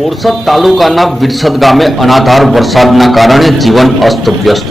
બોરસદ તાલુકાના વિરસદ ગામે અનાધાર વરસાદના કારણે જીવન અસ્તવ્યસ્ત.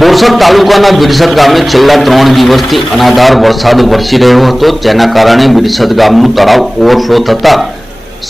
બોરસદ તાલુકાના વિરસદ ગામે છેલ્લા ત્રણ દિવસથી અનાધાર વરસાદ વરસી રહ્યો હતો. જેના કારણે વિરસદ ગામનું તળાવ ઓવરફ્લો થતા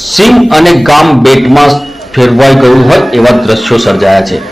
સિંહ અને ગામ બેટમાં ફેરવાઈ ગયું હોય એવા દ્રશ્યો સર્જાયા છે.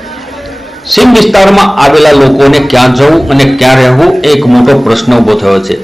સિંહ વિસ્તારમાં આવેલા લોકોને ક્યાં જવું અને ક્યાં રહેવું એક મોટો પ્રશ્ન ઊભો થયો છે.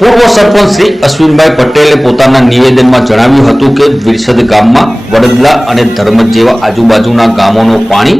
પૂર્વ સરપંચ શ્રી અશ્વિનભાઈ પટેલે પોતાના નિવેદનમાં જણાવ્યું હતું કે વિરસદ ગામમાં વડદલા અને ધર્મજ જેવા આજુબાજુના ગામોનું પાણી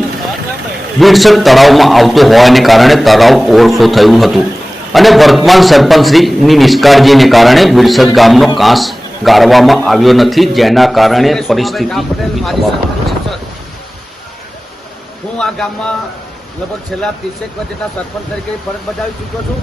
વિરસદ તળાવમાં આવતું હોવાને કારણે તળાવ ઓવરફ્લો થયું હતું. અને વર્તમાન સરપંચ શ્રીની નિષ્કાળજીને કારણે વિરસદ ગામનો કાંસ ગાળવામાં આવ્યો નથી, જેના કારણે પરિસ્થિતિ હું આ ગામમાં લગભગ છેલ્લા ત્રીસેક વર્ષના સરપંચ તરીકે ફરજ બજાવી ચૂક્યો છું.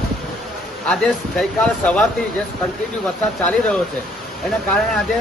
આજે ગઈકાલે સવારથી જે કન્ટિન્યુ વરસાદ ચાલી રહ્યો છે, એના કારણે આજે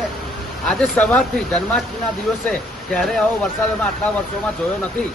આજે સવારથી જન્માષ્ટમીના દિવસે ક્યારે આવો વરસાદ અમે આટલા વર્ષોમાં જોયો નથી.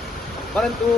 પરંતુ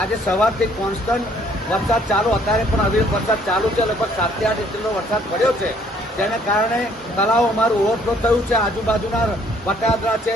આજે સવારથી કોન્સ્ટન્ટ વરસાદ ચાલુ, અત્યારે પણ આવી વરસાદ ચાલુ છે, લગભગ સાતથી આઠ ઇંચનો વરસાદ પડ્યો છે. જેને કારણે તળાવ અમારું ઓવરફ્લો થયું છે, આજુબાજુના વટાદરા છે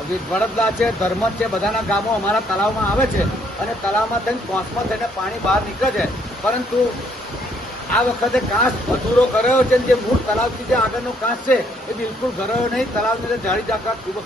વડોદરા છે ધર્મજ છે, બધાના ગામો અમારા તળાવમાં આવે છે. અને તળાવમાં થઈને કોન્સમાં થઈને પાણી બહાર નીકળે છે. પરંતુ આ વખતે કાંસ અધૂરો કર્યો છે જે મૂળ તળાવથી જે આગળનો કાંસ છે, એ બિલકુલ ગરાયો નહીં. તળાવને જાળી જાગવા ખૂબ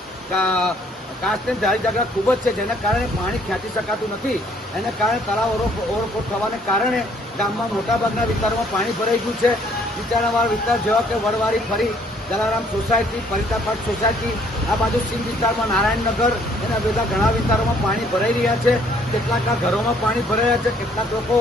કાંસને જાળી જાગવા ખૂબ જ છે, જેના કારણે પાણી ખેંચી શકાતું નથી. એને કારણે તળાવ ઓવરફ્લો થવાને કારણે ગામમાં મોટાભાગના વિસ્તારોમાં પાણી ભરાઈ ગયું છે. નીચાણવાળા વિસ્તાર જેવા કે વડવાડી, ફરી જલારામ સોસાયટી પરિતાપાટ સોસાયટી, આ બાજુ સિંહ વિસ્તારમાં નારાયણનગર, એના બધા ઘણા વિસ્તારોમાં પાણી ભરાઈ રહ્યા છે. કેટલાક ઘરોમાં પાણી ભરાઈ રહ્યા છે, કેટલાક લોકો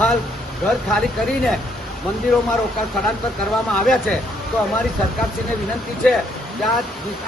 હાલ ઘર ખાલી કરીને મંદિરોમાં રોકાણ સ્થળાંતર કરવામાં આવ્યા છે, તો અમારી સરકારશ્રીને વિનંતી છે કે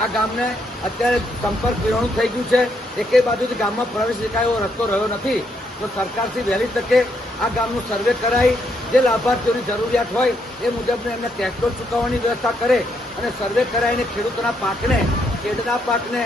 આ ગામને અત્યારે સંપર્ક વિરોણું થઈ ગયું છે. એકે બાજુથી ગામમાં પ્રવેશ શકાય એવો રસ્તો રહ્યો નથી. તો સરકારશ્રી વહેલી તકે આ ગામનું સર્વે કરાવી જે લાભાર્થીઓની જરૂરિયાત હોય એ મુજબને એમને ટેક્સો ચૂકવવાની વ્યવસ્થા કરે અને સર્વે કરાવીને ખેડૂતોના પાકને, કેળના પાકને,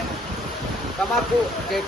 તમાકુ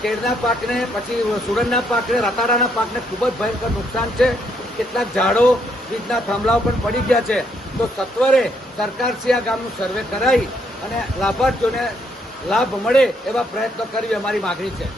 કેડના પાકને, પછી સુરણના પાકને રતાડાના પાકને ખૂબ જ ભયંકર નુકસાન છે. કેટલાક ઝાડો વીજના થાંભલાઓ પણ પડી ગયા છે. તો સત્વરે સરકારશ્રી આ ગામનું સર્વે કરાવી અને લાભાર્થીઓને લાભ મળે એવા પ્રયત્નો કરવી અમારી માગણી છે.